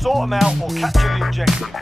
sort them out or capture the objective. Go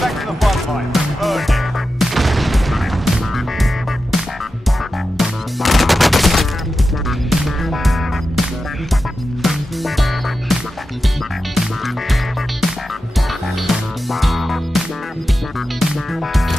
back to the front line. It.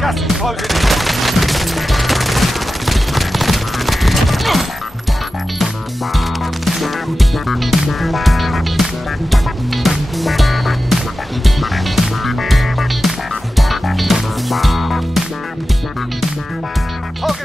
Gas is closing in. Targets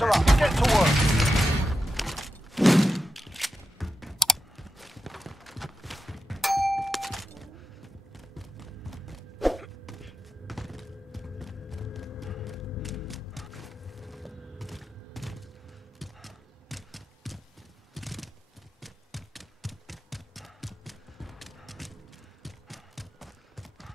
are up. Get to work.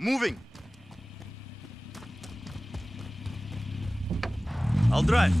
Moving. I'll drive.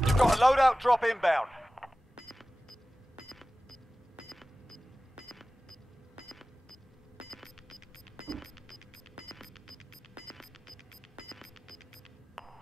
You've got a loadout drop inbound.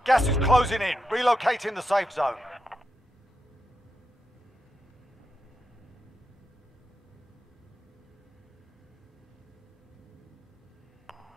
Gas is closing in. Relocating the safe zone.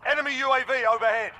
Enemy UAV overhead.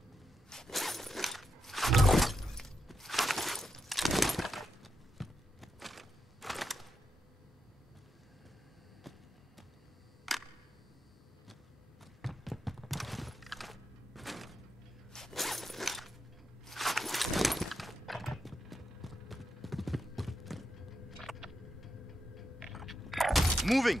Moving.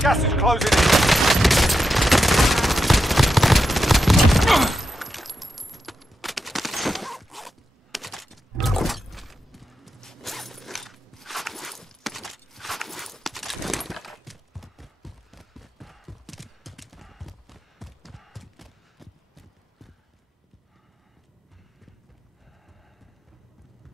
Gas is closing in.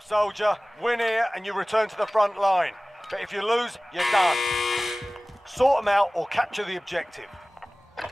Up, soldier. Win here and you return to the front line. But if you lose, you're done. Sort them out or capture the objective. Go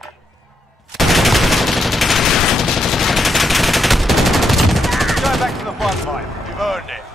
back to the front line. You've earned it.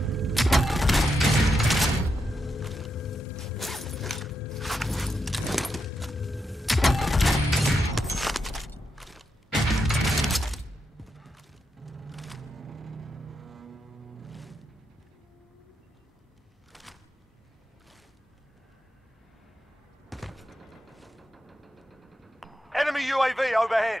Enemy UAV overhead.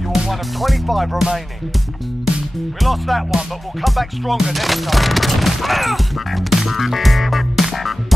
You are one of 25 remaining. We lost that one, but we'll come back stronger next time.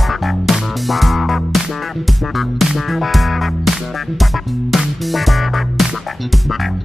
Bye.